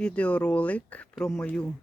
відеоролик про мою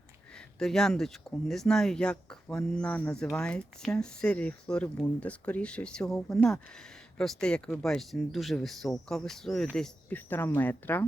трояндочку. Не знаю, як вона називається. З серії Флорибунда, скоріше всього. Вона росте, як ви бачите, не дуже висока, висотою десь півтора метра.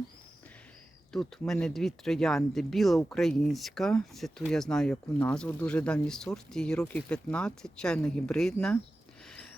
Тут в мене дві троянди, біла українська. Це ту я знаю яку назву. Дуже давній сорт, її років 15, чайно гібридна.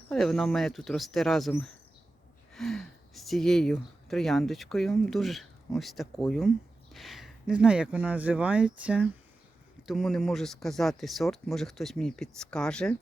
Але вона в мене тут росте разом з цією трояндочкою. Дуже ось такою. Не знаю, як вона називається, тому не можу сказати сорт, може хтось мені підскаже.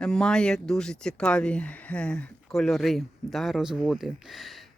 Має дуже цікаві е, кольори, да, розводи.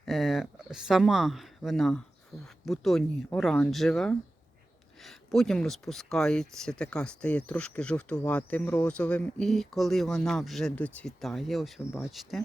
Е, Сама вона в бутоні оранжева, потім розпускається, така стає трошки жовтуватим розовим. І коли вона вже доцвітає, ось ви бачите,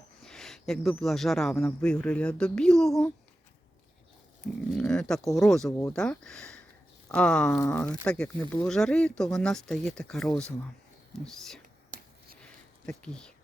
якби була жара, вона вигріла до білого, такого розового, да? а так як не було жари, то вона стає така розова. Ось такий.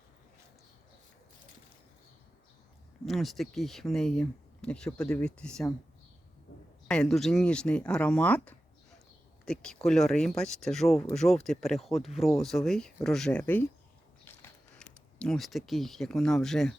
Ось такий в неї, якщо подивитися, має дуже ніжний аромат. Такі кольори, бачите, жов, жовтий переход в розовий, рожевий. Ось такий, як вона вже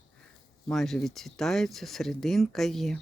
майже відцвітається, серединка є.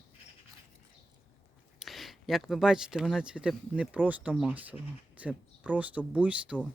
Як ви бачите, вона цвіте не просто масово, це просто буйство.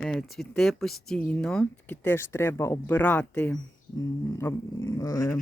Е, Цвіте постійно, тільки теж треба обирати м, об- е,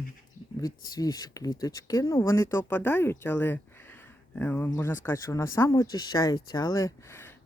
відцвівші квіточки. Ну, вони то опадають, але е, можна сказати, що вона сама очищається, але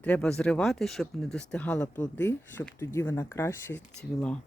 треба зривати, щоб не достигала плоди, щоб тоді вона краще цвіла.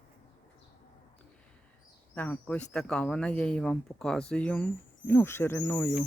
Так, ось така вона, я її вам показую. Ну, шириною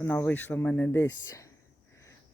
вона вийшла в мене десь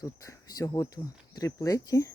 тут всього то три плеті.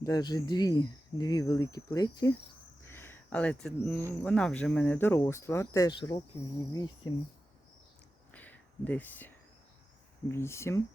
Навіть дві, дві великі плеті. Але це, вона вже в мене доросла, теж років їй вісім. Десь вісім.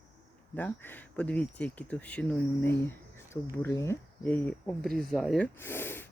Да? Подивіться, які товщиною в неї стовбури. Я її обрізаю.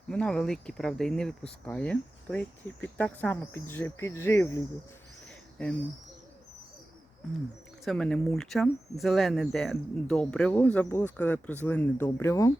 Вона великі, правда, і не випускає плеті. Так само піджи, підживлюю. Це в мене мульча. Зелене де добриво. Забула сказати про зелене добриво.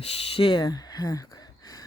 Ще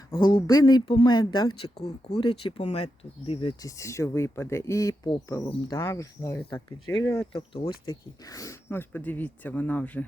голубиний помет, да, чи ку- курячий помет, тут дивлячись, що випаде, і попелом. Да, весною так підживлювати. Тобто ось такий. Ось подивіться, вона вже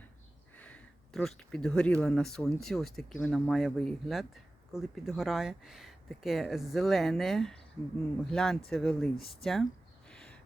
трошки підгоріла на сонці. Ось такий вона має вигляд, коли підгорає. Таке зелене, глянцеве листя.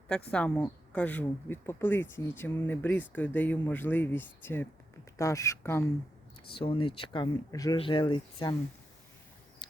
Так само кажу, від попелиці нічим не бризкаю, даю можливість е, пташкам, сонечкам, жужелицям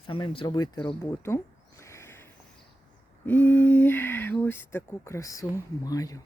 самим зробити роботу. І ось таку красу маю.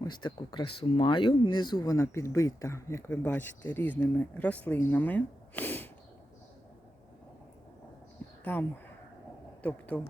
Ось таку красу маю. Внизу вона підбита, як ви бачите, різними рослинами. Там, тобто,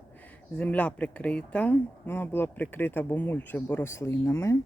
земля прикрита. Вона була прикрита або мульчою, або рослинами.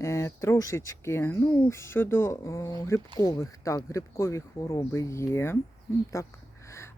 Е, Трошечки, ну, щодо грибкових, так, грибкові хвороби є. Ну, так.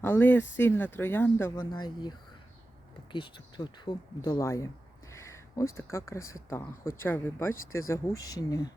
Але сильна троянда, вона їх поки що тьфу-тьфу, долає. Ось така красота. Хоча ви бачите, загущення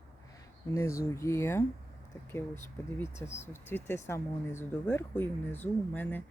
внизу є. Таке ось, подивіться, цвіте з самого до верху, і внизу у мене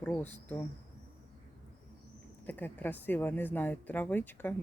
просто така красива, не знаю, травичка.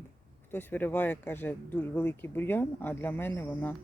Хтось вириває, каже, дуже великий бур'ян, а для мене вона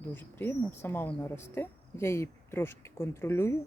дуже приємна. Сама вона росте. Я її трошки контролюю.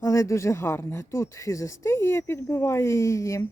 Але дуже гарна. Тут фізостегія підбиває її.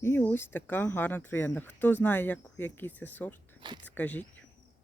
І ось така гарна троянда. Хто знає, як, який це сорт, підскажіть.